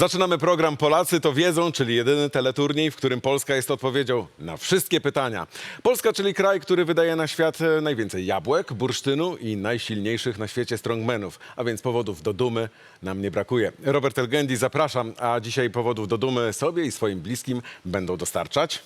Zaczynamy program Polacy to wiedzą, czyli jedyny teleturniej, w którym Polska jest odpowiedzią na wszystkie pytania. Polska, czyli kraj, który wydaje na świat e, najwięcej jabłek, bursztynu i najsilniejszych na świecie strongmenów, a więc powodów do dumy nam nie brakuje. Robert Elgendi, zapraszam, a dzisiaj powodów do dumy sobie i swoim bliskim będą dostarczać.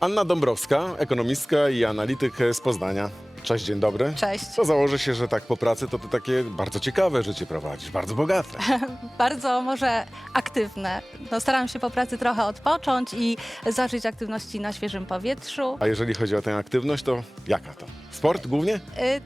Anna Dąbrowska, ekonomistka i analityk z Poznania. Cześć, dzień dobry. Cześć. To założę się, że tak po pracy to ty takie bardzo ciekawe życie prowadzisz, bardzo bogate. Bardzo może aktywne. No, staram się po pracy trochę odpocząć i zażyć aktywności na świeżym powietrzu. A jeżeli chodzi o tę aktywność, to jaka to? Sport głównie? Y,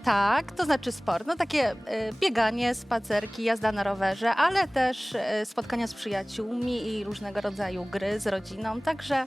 tak, to znaczy sport. No takie y, bieganie, spacerki, jazda na rowerze, ale też y, spotkania z przyjaciółmi i różnego rodzaju gry z rodziną, także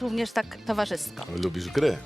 również tak towarzysko. Lubisz gry,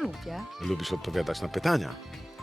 Lubię, lubisz odpowiadać na pytania,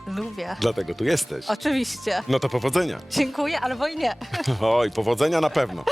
lubię. dlatego tu jesteś. Oczywiście. No to powodzenia. Dziękuję, albo i nie. Oj, powodzenia na pewno.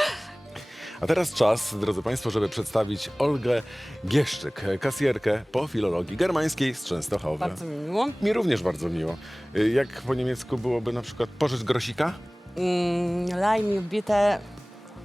A teraz czas, drodzy Państwo, żeby przedstawić Olgę Gieszczyk, kasjerkę po filologii germańskiej z Częstochowy. Bardzo mi miło. Mi również bardzo miło. Y, Jak po niemiecku byłoby na przykład pożycz grosika? Mm, Leih mir bitte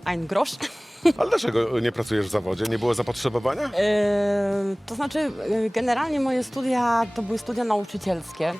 ein Grosch. Ale dlaczego nie pracujesz w zawodzie? Nie było zapotrzebowania? To znaczy, yy, generalnie moje studia to były studia nauczycielskie.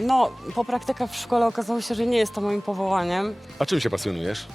No, po praktykach w szkole okazało się, że nie jest to moim powołaniem. A czym się pasjonujesz?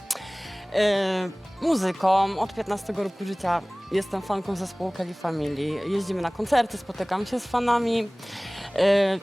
Muzyką od 15 roku życia jestem fanką zespołu Kelly Family. Jeździmy na koncerty, spotykam się z fanami.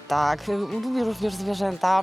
Tak, yy, lubię również zwierzęta.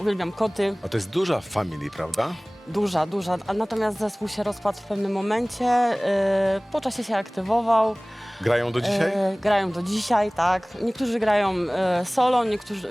Uwielbiam koty. A to jest duża family, prawda? Duża, duża. A natomiast zespół się rozpadł w pewnym momencie. Yy, po czasie się aktywował. Grają do dzisiaj? Yy, grają do dzisiaj, tak. Niektórzy grają yy, solo, niektórzy.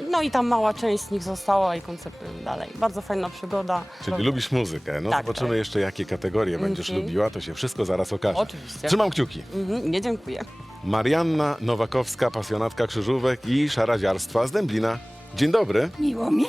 Yy, no i tam mała część z nich została i koncerty dalej. Bardzo fajna przygoda. Czyli lubisz muzykę. No Tak, zobaczymy tak. jeszcze, jakie kategorie będziesz Mhm. lubiła. To się wszystko zaraz okaże. Oczywiście. Trzymam kciuki. Mhm, nie dziękuję. Marianna Nowakowska, pasjonatka krzyżówek i szaraziarstwa z Dęblina. Dzień dobry. Miło mi.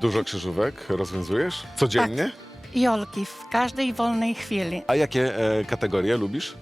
Dużo krzyżówek rozwiązujesz? Codziennie? Jolki w każdej wolnej chwili. A jakie e, kategorie lubisz?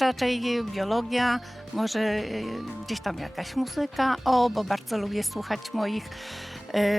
Raczej biologia, może y, gdzieś tam jakaś muzyka. O, bo bardzo lubię słuchać moich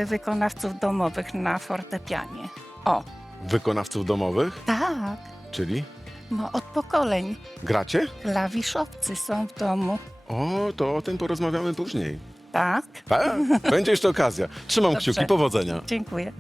y, wykonawców domowych na fortepianie. O, Wykonawców domowych? tak. Czyli No od pokoleń. gracie? Klawiszowcy są w domu. O, to o tym porozmawiamy później. Tak, Tak? Będzie jeszcze okazja. Trzymam Dobrze. kciuki. Powodzenia. dziękuję.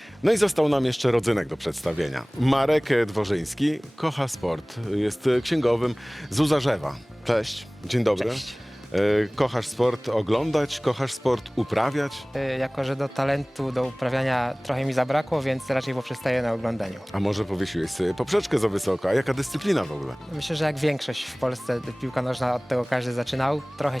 No i został nam jeszcze rodzynek do przedstawienia. Marek e, Dworzyński kocha sport. Jest e, księgowym z Uzarzewa. Cześć. Dzień dobry. Cześć. E, Kochasz sport oglądać, kochasz sport uprawiać, Y, Jako, że do talentu, do uprawiania trochę mi zabrakło, więc raczej poprzestaję na oglądaniu. a może powiesiłeś sobie poprzeczkę za wysoko. A jaka dyscyplina w ogóle? Myślę, że jak większość w Polsce piłka nożna od tego każdy zaczynał. Trochę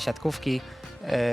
siatkówki,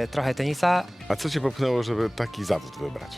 y, trochę tenisa. A co cię popchnęło, żeby taki zawód wybrać?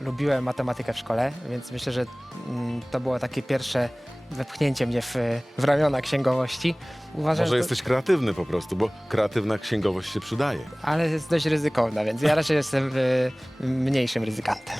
Lubiłem matematykę w szkole, więc myślę, że mm, to było takie pierwsze wepchnięcie mnie w, w ramiona księgowości. Uważam, Może że jesteś kreatywny po prostu, bo kreatywna księgowość się przydaje. to, ale jest dość ryzykowna, więc ja raczej jestem y, mniejszym ryzykantem.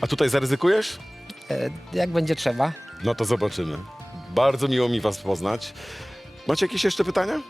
A tutaj zaryzykujesz? Y, Jak będzie trzeba. No to zobaczymy. Bardzo miło mi was poznać. Macie jakieś jeszcze pytania?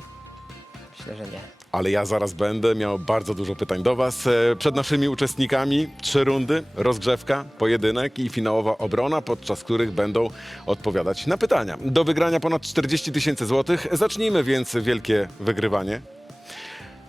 Myślę, że nie. Ale ja zaraz będę miał bardzo dużo pytań do Was. E, Przed naszymi uczestnikami trzy rundy, rozgrzewka, pojedynek i finałowa obrona, podczas których będą odpowiadać na pytania. Do wygrania ponad 40 tysięcy złotych. Zacznijmy więc wielkie wygrywanie.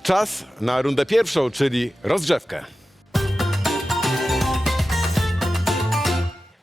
Czas na rundę pierwszą, czyli rozgrzewkę.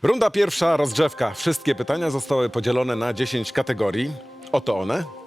Runda pierwsza, rozgrzewka. Wszystkie pytania zostały podzielone na 10 kategorii. Oto one.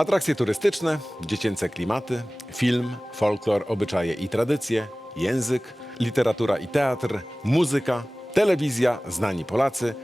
Atrakcje turystyczne, dziecięce klimaty, film, folklor, obyczaje i tradycje, język, literatura i teatr, muzyka, telewizja, znani Polacy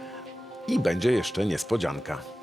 i będzie jeszcze niespodzianka.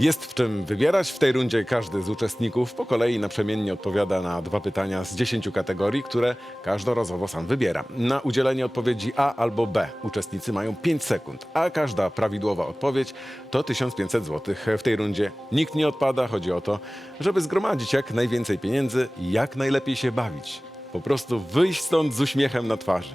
Jest w czym wybierać. W tej rundzie każdy z uczestników po kolei naprzemiennie odpowiada na dwa pytania z 10 kategorii, które każdorazowo sam wybiera. Na udzielenie odpowiedzi A albo B uczestnicy mają 5 sekund, a każda prawidłowa odpowiedź to 1500 zł. W tej rundzie nikt nie odpada. Chodzi o to, żeby zgromadzić jak najwięcej pieniędzy i jak najlepiej się bawić. Po prostu wyjść stąd z uśmiechem na twarzy.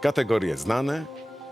Kategorie znane,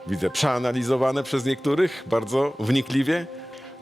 widzę przeanalizowane przez niektórych bardzo wnikliwie.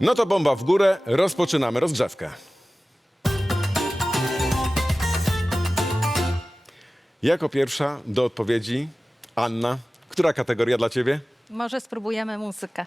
No to bomba w górę, rozpoczynamy rozgrzewkę. Jako pierwsza do odpowiedzi Anna. Która kategoria dla ciebie? Może spróbujemy muzykę.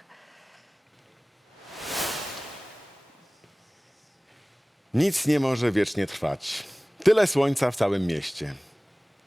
Nic nie może wiecznie trwać. Tyle słońca w całym mieście.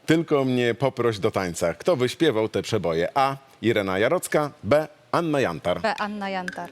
Tylko mnie poproś do tańca. Kto wyśpiewał te przeboje? A. Irena Jarocka. B. Anna Jantar. B. Anna Jantar.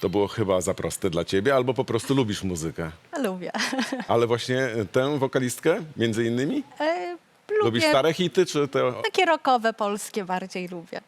To było chyba za proste dla ciebie, albo po prostu lubisz muzykę. Lubię. Ale właśnie tę wokalistkę między innymi? E, Lubisz lubię stare hity, czy te... takie rockowe, polskie bardziej lubię.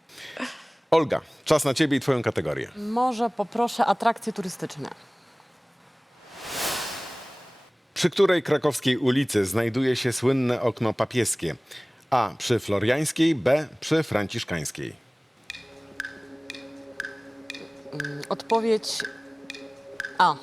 Olga, czas na ciebie i twoją kategorię. Może poproszę atrakcje turystyczne. Przy której krakowskiej ulicy znajduje się słynne okno papieskie? A. Przy Floriańskiej, B. Przy Franciszkańskiej. Odpowiedź A.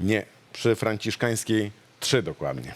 Nie, przy Franciszkańskiej trzy dokładnie.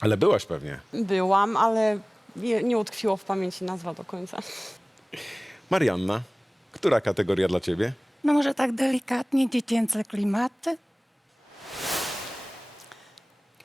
Ale byłaś pewnie. Byłam, ale nie, nie utkwiło w pamięci nazwa do końca. Marianna, która kategoria dla ciebie? No może tak delikatnie, dziecięce klimaty.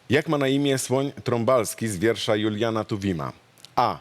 Jak ma na imię słoń trąbalski z wiersza Juliana Tuwima? A.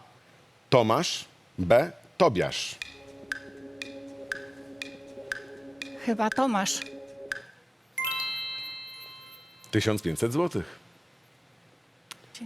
Tomasz, B. Tobiasz. Chyba Tomasz. 1500 zł.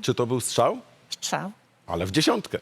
Czy to był strzał? Strzał. Ale w dziesiątkę.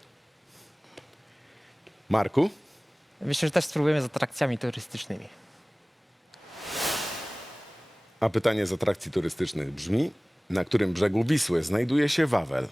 Marku, Myślę, że też spróbujemy z atrakcjami turystycznymi. a pytanie z atrakcji turystycznych brzmi, na którym brzegu Wisły znajduje się Wawel?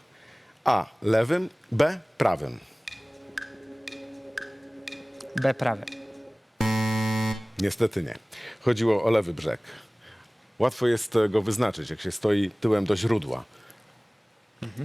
A. Lewym, B. Prawym. B prawe. Niestety nie. Chodziło o lewy brzeg. Łatwo jest e, go wyznaczyć, jak się stoi tyłem do źródła.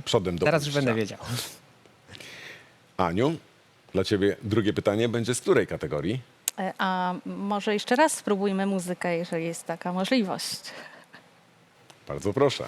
Przodem do Teraz już będę wiedział. Aniu, dla ciebie drugie pytanie będzie z której kategorii? E, A może jeszcze raz spróbujmy muzykę, jeżeli jest taka możliwość. Bardzo proszę.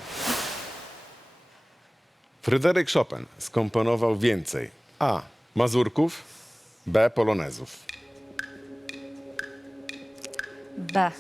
Fryderyk Chopin skomponował więcej A. Mazurków, B. Polonezów. B.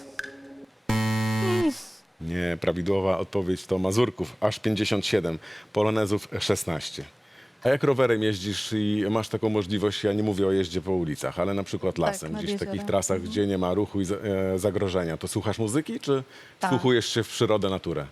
Nie, prawidłowa odpowiedź to Mazurków, aż 57, Polonezów 16. A jak rowerem jeździsz i masz taką możliwość, ja nie mówię o jeździe po ulicach, ale na przykład lasem, nad gdzieś w takich jeziorem. trasach, gdzie nie ma ruchu i za- e, zagrożenia, to słuchasz muzyki, czy Tak. wsłuchujesz się w przyrodę, naturę?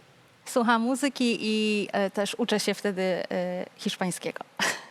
Słucham muzyki i e, też uczę się wtedy e, hiszpańskiego.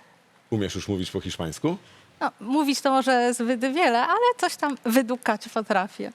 Umiesz już mówić po hiszpańsku? No, mówić to może zbyt wiele, ale coś tam wydukać potrafię.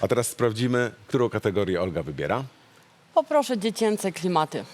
A teraz sprawdzimy, którą kategorię Olga wybiera. Poproszę dziecięce klimaty.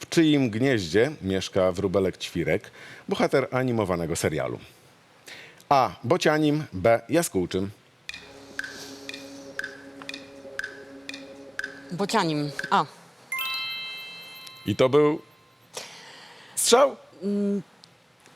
W czyim gnieździe mieszka wróbelek ćwirek, bohater animowanego serialu? A. Bocianim, B. Jaskółczym. Bocianim. A. I to był strzał.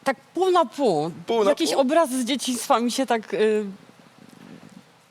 Tak pół na pół. Pół na Jakieś pół? obrazy z dzieciństwa mi się tak... Y,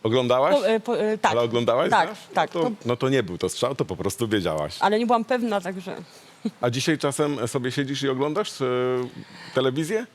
Oglądałaś? po, y, po, y, tak. Ale oglądałaś? Tak, znasz? tak. No to, To, no to nie był to strzał, to po prostu wiedziałaś. ale nie byłam pewna, także... A dzisiaj czasem sobie siedzisz i oglądasz e, telewizję?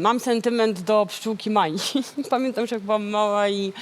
Mam sentyment do pszczółki Mai. Pamiętam, że jak byłam mała i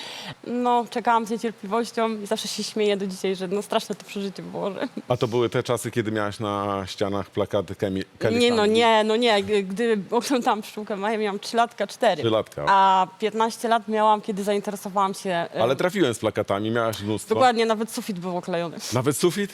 no, czekałam z niecierpliwością i zawsze się śmieję do dzisiaj, że no straszne to przeżycie było. Że... A to były te czasy, kiedy miałaś na ścianach plakaty Kemi- Kelly Nie no, nie, no nie. Gdy oglądałam pszczółkę Maję, miałam 3 latka, 4. Trzylatka. A 15 lat miałam, kiedy zainteresowałam się... e, Ale trafiłem z plakatami, miałaś mnóstwo. Dokładnie, nawet sufit był oklejony. Nawet sufit?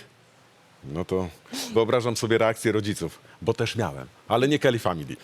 No to wyobrażam sobie reakcję rodziców, bo też miałem, ale nie Kelly Family.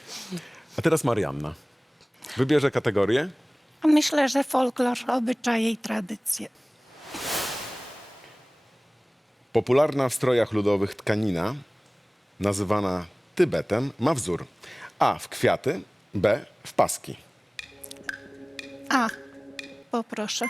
A teraz Marianna. Wybierze kategorię. Myślę, że folklor, obyczaje i tradycje. Popularna w strojach ludowych tkanina, nazywana Tybetem, ma wzór A w kwiaty, B w paski. A, poproszę.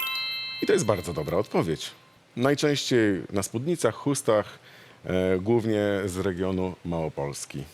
I to jest bardzo dobra odpowiedź. Najczęściej na spódnicach, chustach, e, głównie z regionu Małopolski.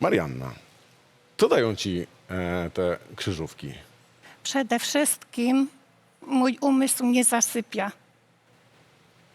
Marianna, co dają ci e, te krzyżówki? Przede wszystkim mój umysł nie zasypia.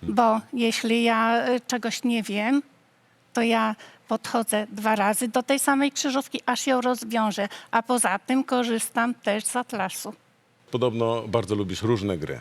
Bo jeśli ja y, czegoś nie wiem, to ja podchodzę dwa razy do tej samej krzyżówki, aż ją rozwiążę. A poza tym korzystam też z atlasu. Podobno bardzo lubisz różne gry.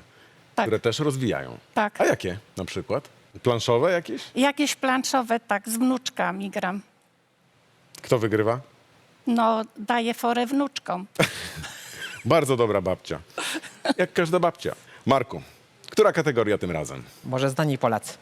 Tak. które też rozwijają. Tak. A jakie na przykład? Planszowe jakieś? Jakieś planszowe, tak, z wnuczkami gram. Kto wygrywa? No, daję forę wnuczkom. Bardzo dobra babcia. Jak każda babcia. Marku, która kategoria tym razem? Może znani Polacy.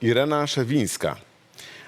Irena Szewińska.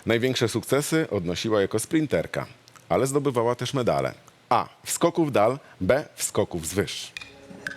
Największe sukcesy odnosiła jako sprinterka, ale zdobywała też medale. A. W skoku w dal, B. W skoku wzwyż.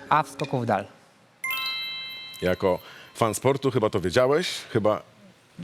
A w skoku w dal. Jako fan sportu chyba to wiedziałeś, chyba,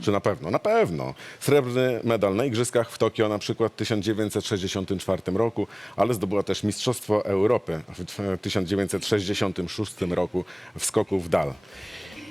czy na pewno? Na pewno. Srebrny medal na Igrzyskach w Tokio na przykład w 1964 roku, ale zdobyła też Mistrzostwo Europy w 1966 roku w skoku w dal.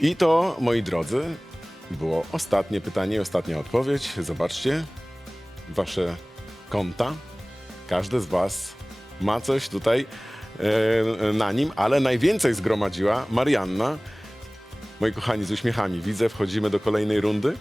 I to, moi drodzy, było ostatnie pytanie i ostatnia odpowiedź. Zobaczcie, wasze konta. Każdy z was ma coś tutaj e, na nim, ale najwięcej zgromadziła Marianna. Moi kochani, z uśmiechami widzę, wchodzimy do kolejnej rundy.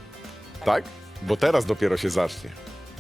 Tak? Bo teraz dopiero się zacznie.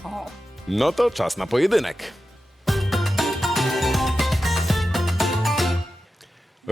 O, No to czas na pojedynek.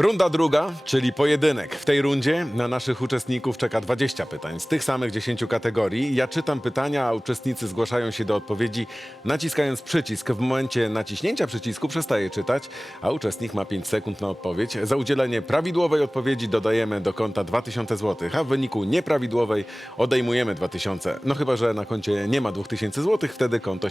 Runda druga, czyli pojedynek. W tej rundzie na naszych uczestników czeka 20 pytań z tych samych 10 kategorii. Ja czytam pytania, a uczestnicy zgłaszają się do odpowiedzi naciskając przycisk. W momencie naciśnięcia przycisku przestaje czytać, a uczestnik ma 5 sekund na odpowiedź. Za udzielenie prawidłowej odpowiedzi dodajemy do konta 2000 zł, a w wyniku nieprawidłowej odejmujemy 2000. No chyba, że na koncie nie ma 2000 zł, wtedy konto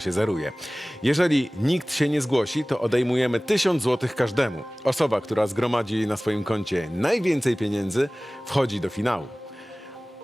się zeruje. Jeżeli nikt się nie zgłosi, to odejmujemy 1000 zł każdemu. Osoba, która zgromadzi na swoim koncie najwięcej pieniędzy, wchodzi do finału.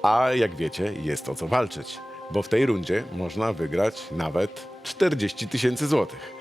A jak wiecie, jest o co walczyć, bo w tej rundzie można wygrać nawet 40 tysięcy złotych.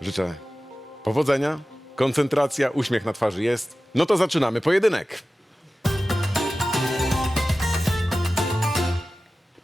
Życzę powodzenia, koncentracja, uśmiech na twarzy jest. No to zaczynamy pojedynek.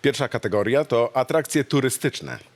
Pierwsza kategoria to atrakcje turystyczne.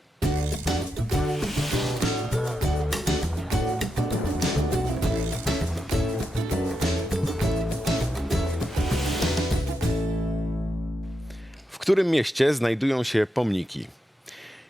Którym mieście znajdują się pomniki?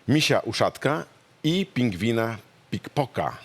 Misia Uszatka i pingwina Pikpoka.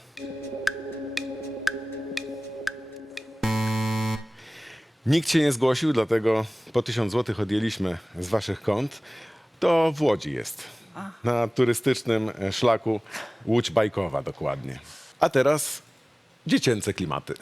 Nikt się nie zgłosił, dlatego po 1000 zł odjęliśmy z waszych kont. To w Łodzi jest. Na turystycznym szlaku Łódź Bajkowa dokładnie. A teraz dziecięce klimaty.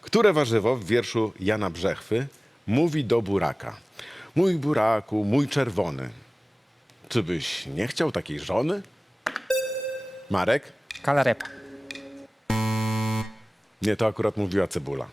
Które warzywo w wierszu Jana Brzechwy mówi do buraka? Mój buraku, mój czerwony. Czy byś nie chciał takiej żony? Marek? Kalarepa. Nie, to akurat mówiła cebula.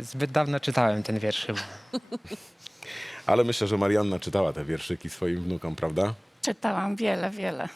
Zbyt dawno czytałem ten wiersz chyba. Ale myślę, że Marianna czytała te wierszyki swoim wnukom, prawda? czytałam wiele, wiele.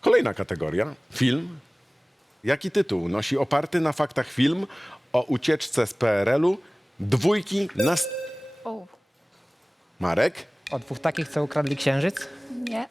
Kolejna kategoria. Film. Jaki tytuł nosi oparty na faktach film o ucieczce z PRL-u dwójki na... Marek? O dwóch takich, co ukradli księżyc? nie.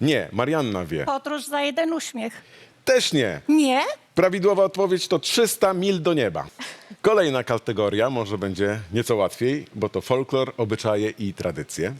Nie, Marianna wie. Podróż za jeden uśmiech. Też nie. Nie? Prawidłowa odpowiedź to 300 mil do nieba. Kolejna kategoria, może będzie nieco łatwiej, bo to folklor, obyczaje i tradycje.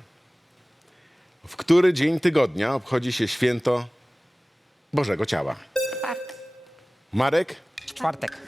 W który dzień tygodnia obchodzi się święto Bożego Ciała? Tak. Marek? Czwartek.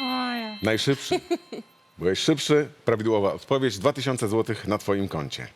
Oj, Najszybszy. Byłeś szybszy. Prawidłowa odpowiedź. 2000 zł na Twoim koncie.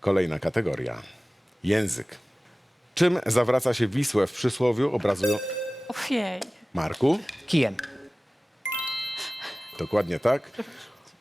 Kolejna kategoria. Język. Czym zawraca się Wisłę w przysłowiu obrazują... ojej. Marku? Kijem. Dokładnie tak.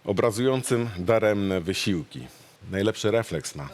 Obrazującym daremne wysiłki. Najlepszy refleks ma.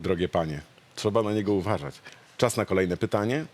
Drogie panie. Trzeba na niego uważać. Czas na kolejne pytanie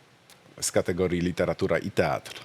z kategorii literatura i teatr.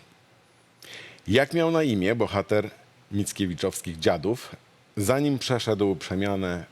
Jak miał na imię bohater Mickiewiczowskich dziadów, zanim przeszedł przemianę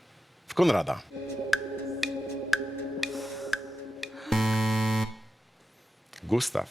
w Konrada? Gustaw.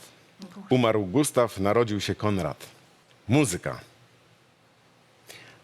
Umarł Gustaw, narodził się Konrad. Muzyka.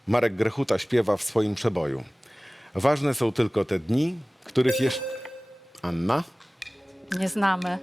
Marek Grechuta śpiewa w swoim przeboju. Ważne są tylko te dni, których jeszcze... Anna? Nie znamy.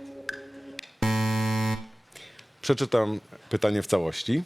Przeczytam pytanie w całości.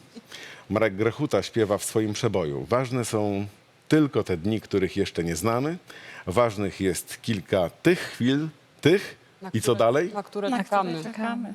Marek Grechuta śpiewa w swoim przeboju. Ważne są tylko te dni, których jeszcze nie znamy. Ważnych jest kilka tych chwil, tych Na i co które- dalej? Na które Na czekamy. które czekamy.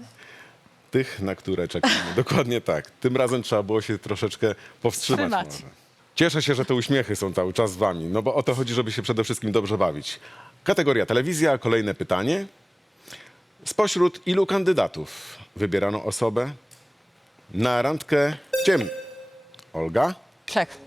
tych, na które czekamy. Dokładnie tak. Tym razem trzeba było się troszeczkę powstrzymać. Wstrzymać. Może. Cieszę się, że te uśmiechy są cały czas z wami, no bo o to chodzi, żeby się przede wszystkim dobrze bawić. Kategoria telewizja, kolejne pytanie. Spośród ilu kandydatów wybierano osobę na randkę w ciemno? Olga? Trzech.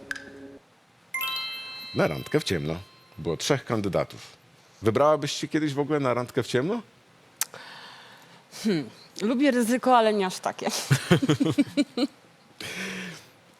Na randkę w ciemno. Było trzech kandydatów. Wybrałabyście kiedyś w ogóle na randkę w ciemno? Lubię ryzyko, ale nie aż takie.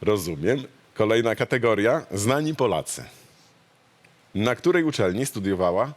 Rozumiem. Kolejna kategoria. Znani Polacy. Na której uczelni studiowała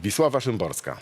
Wisława Szymborska?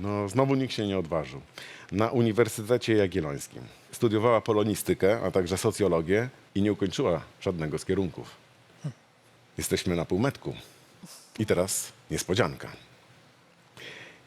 No, znowu nikt się nie odważył. Na Uniwersytecie Jagiellońskim. Studiowała polonistykę, a także socjologię i nie ukończyła żadnego z kierunków. Jesteśmy na półmetku. I teraz niespodzianka.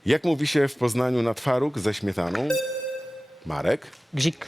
Jak mówi się w Poznaniu na twaróg ze śmietaną? Marek? Gzik.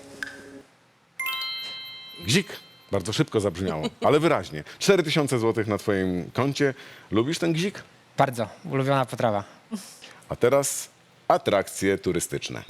Gzik. Bardzo szybko zabrzmiało, ale wyraźnie. 4000 zł na twoim koncie. Lubisz ten gzik? Bardzo. Ulubiona potrawa. A teraz atrakcje turystyczne.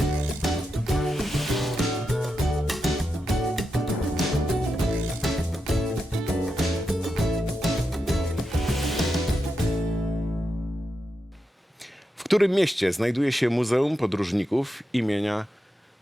W którym mieście znajduje się Muzeum Podróżników imienia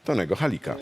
Tonego Halika?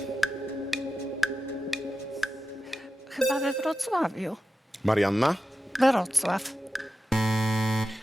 Chyba we Wrocławiu. Marianna? Wrocław.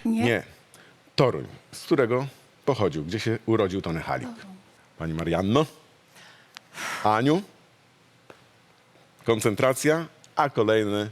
Nie? Nie. Toruń, z którego pochodził, gdzie się urodził Tony Halik. Pani Marianno? Aniu? Koncentracja, a kolejny,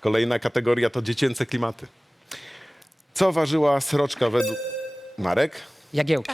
kolejna kategoria to dziecięce klimaty. Co ważyła sroczka według... Marek? Jagiełki.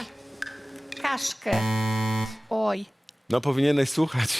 Kaszkę. Oj, No powinieneś słuchać.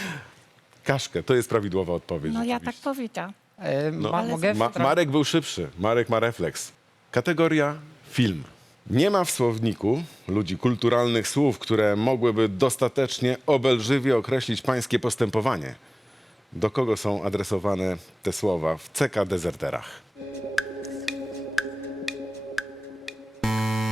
Kaszkę, to jest prawidłowa odpowiedź. no ja tak rzeczywiście. powiedziałam. E, ma, mogę? Ma, potra- Marek był szybszy. Marek ma refleks. Kategoria film. Nie ma w słowniku ludzi kulturalnych słów, które mogłyby dostatecznie obelżywie określić pańskie postępowanie. Do kogo są adresowane te słowa w CK Dezerterach?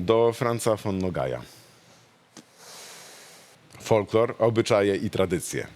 Do Franza von Nogaja. Folklor, obyczaje i tradycje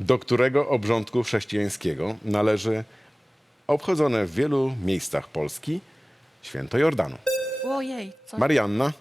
do którego obrządku chrześcijańskiego należy obchodzone w wielu miejscach Polski święto Jordanu. Ojej, co? Marianna,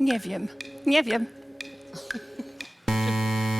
Nie wiem, nie wiem.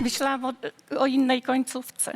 Myślałam o, o innej końcówce.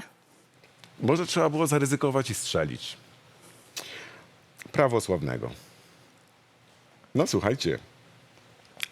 może trzeba było zaryzykować i strzelić. Prawosławnego. No słuchajcie,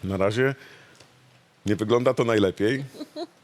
na razie nie wygląda to najlepiej,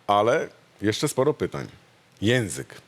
ale jeszcze sporo pytań. Język.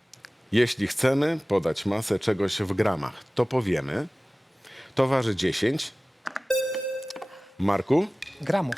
Jeśli chcemy podać masę czegoś w gramach, to powiemy. To waży 10. Marku? Gramów.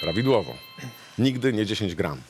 Prawidłowo. Nigdy nie 10 gram.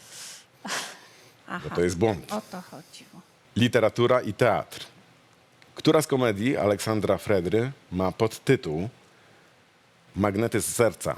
Bo to jest błąd. O to chodziło. Literatura i teatr. Która z komedii Aleksandra Fredry ma podtytuł Magnetyzm serca?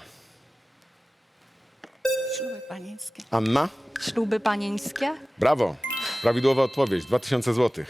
Śluby panieńskie. Anna? Śluby panieńskie? Brawo. Prawidłowa odpowiedź. 2000 zł.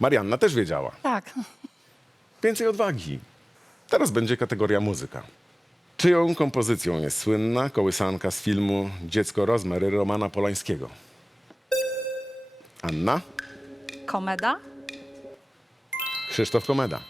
Marianna też wiedziała. Tak. Więcej odwagi. Teraz będzie kategoria muzyka. Czyją kompozycją jest słynna kołysanka z filmu Dziecko Rozmery Romana Polańskiego? Anna? Komeda? Krzysztof Komeda.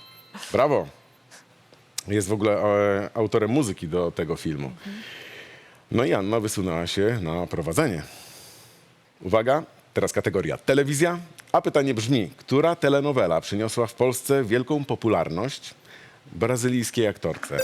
Brawo. Jest w ogóle e, autorem muzyki do tego filmu. No i Anna wysunęła się na prowadzenie. Uwaga, teraz kategoria telewizja. A pytanie brzmi, która telenowela przyniosła w Polsce wielką popularność brazylijskiej aktorce?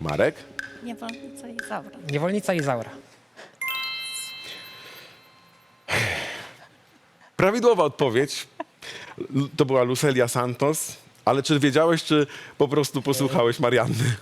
Marek? Niewolnica i Zaura. Niewolnica Izaura. Prawidłowa odpowiedź. To była Lucelia Santos. Ale czy wiedziałeś, czy po prostu posłuchałeś Marianny?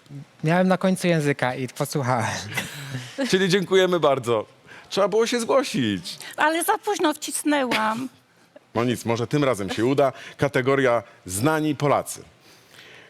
Miałem na końcu języka i posłuchałem. Czyli dziękujemy bardzo. Trzeba było się zgłosić. Ale za późno wcisnęłam. No nic, może tym razem się uda. Kategoria znani Polacy.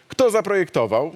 Kto zaprojektował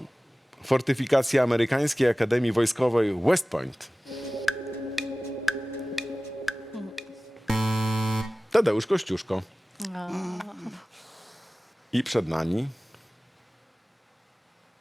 fortyfikację amerykańskiej Akademii Wojskowej West Point? Tadeusz Kościuszko. I przed nami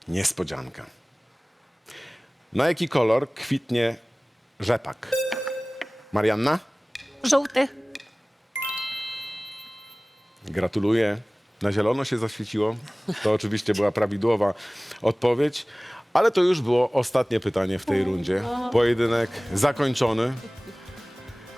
niespodzianka. Na jaki kolor kwitnie rzepak? Marianna? Żółty. Gratuluję. Na zielono się zaświeciło. To oczywiście była prawidłowa odpowiedź. Ale to już było ostatnie pytanie w tej rundzie. Pojedynek zakończony.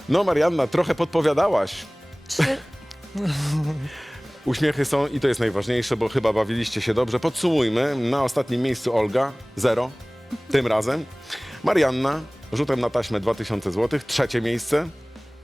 No, Marianna, trochę podpowiadałaś. Trzy. Uśmiechy są i to jest najważniejsze, bo chyba bawiliście się dobrze. Podsumujmy. Na ostatnim miejscu Olga, zero. Tym razem. Marianna, rzutem na taśmę 2000 zł. Trzecie miejsce,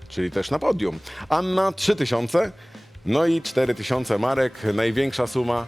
czyli też na podium. Anna, 3000. No i 4000 Marek, największa suma,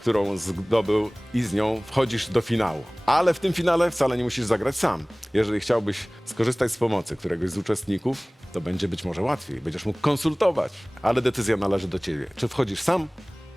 którą zdobył i z nią wchodzisz do finału. Ale w tym finale wcale nie musisz zagrać sam. Jeżeli chciałbyś skorzystać z pomocy któregoś z uczestników, to będzie być może łatwiej. Będziesz mógł konsultować, ale decyzja należy do ciebie. Czy wchodzisz sam,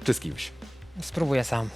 czy z kimś? Spróbuję sam.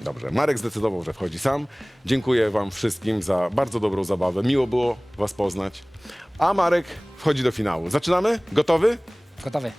Dobrze, Marek zdecydował, że wchodzi sam. Dziękuję Wam wszystkim za bardzo dobrą zabawę. Miło było Was poznać. A Marek wchodzi do finału. Zaczynamy? Gotowy? Gotowy?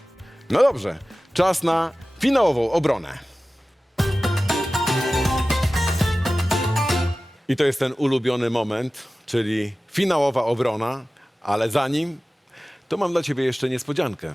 No dobrze, czas na finałową obronę. I to jest ten ulubiony moment, czyli finałowa obrona, ale zanim, to mam dla ciebie jeszcze niespodziankę.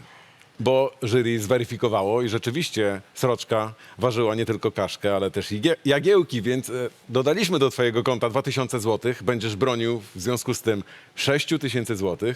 Bo jury zweryfikowało i rzeczywiście sroczka ważyła nie tylko kaszkę, ale też i gie- jagiełki, więc e, dodaliśmy do twojego konta 2000 zł. Będziesz bronił w związku z tym 6000 zł.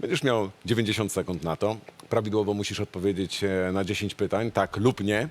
Będziesz miał 90 sekund na to. Prawidłowo musisz odpowiedzieć e, na 10 pytań, tak lub nie.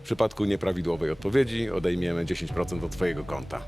W przypadku nieprawidłowej odpowiedzi odejmiemy 10% od twojego konta.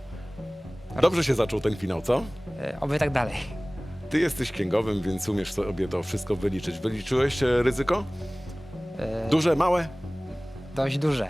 Dobrze się zaczął ten finał, co? E, Oby tak dalej. Ty jesteś księgowym, więc umiesz sobie to wszystko wyliczyć. Wyliczyłeś e, ryzyko? Duże, małe? Dość duże.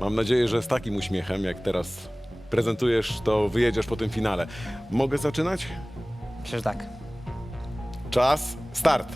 Mam nadzieję, że z takim uśmiechem, jak teraz prezentujesz, to wyjedziesz po tym finale. Mogę zaczynać? Że tak. Czas, start.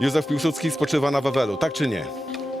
Józef Piłsudski spoczywa na Wawelu, tak czy nie?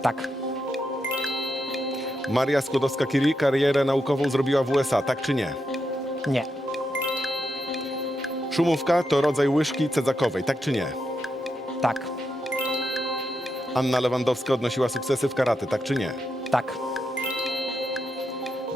Tak. Maria Skłodowska-Curie karierę naukową zrobiła w USA, tak czy nie? Nie. Szumówka to rodzaj łyżki cedzakowej, tak czy nie? Tak. Anna Lewandowska odnosiła sukcesy w karate, tak czy nie? Tak.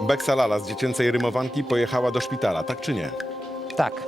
Beksa Lala z dziecięcej rymowanki pojechała do szpitala, tak czy nie? Tak.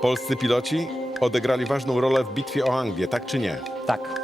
Polscy piloci odegrali ważną rolę w bitwie o Anglię, tak czy nie? Tak.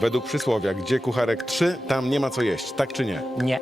Według przysłowia, gdzie kucharek trzy, tam nie ma co jeść, tak czy nie? Nie.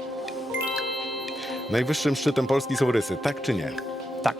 Najwyższym szczytem Polski są rysy, tak czy nie? Tak.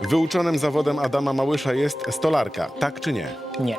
Wyuczonym zawodem Adama Małysza jest stolarka, tak czy nie? Nie.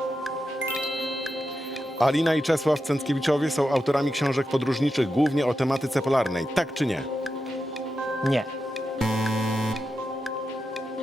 Alina i Czesław Cęckiewiczowie są autorami książek podróżniczych głównie o tematyce polarnej, tak czy nie? Nie.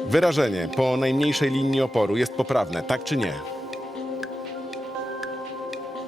Wyrażenie po najmniejszej linii oporu jest poprawne, tak czy nie?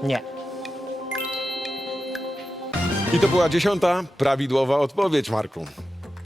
Nie. I to była dziesiąta prawidłowa odpowiedź, Marku.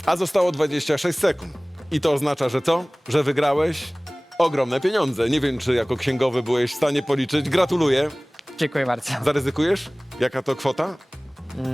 A zostało 26 sekund. I to oznacza, że co? Że wygrałeś ogromne pieniądze. Nie wiem, czy jako księgowy byłeś w stanie policzyć. Gratuluję. Dziękuję bardzo. Zaryzykujesz? Jaka to kwota?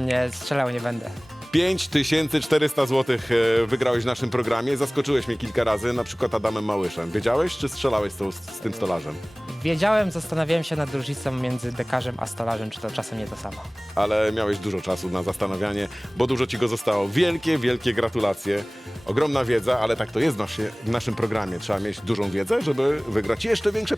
Nie, strzelał nie będę. 5400 zł e, wygrałeś w naszym programie. Zaskoczyłeś mnie kilka razy, na przykład Adamem Małyszem. Wiedziałeś, czy strzelałeś z, tą, z tym stolarzem? Wiedziałem, zastanawiałem się nad różnicą między dekarzem a stolarzem, czy to czasem nie to samo. ale miałeś dużo czasu na zastanawianie, bo dużo ci go zostało. Wielkie, wielkie gratulacje. Ogromna wiedza, ale tak to jest w, nasie, w naszym programie. Trzeba mieć dużą wiedzę, żeby wygrać jeszcze większe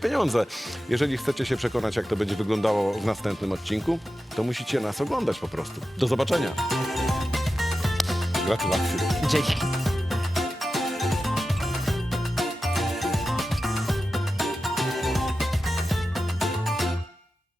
pieniądze. Jeżeli chcecie się przekonać, jak to będzie wyglądało w następnym odcinku, to musicie nas oglądać po prostu. Do zobaczenia. Gratulacje. Dzięki.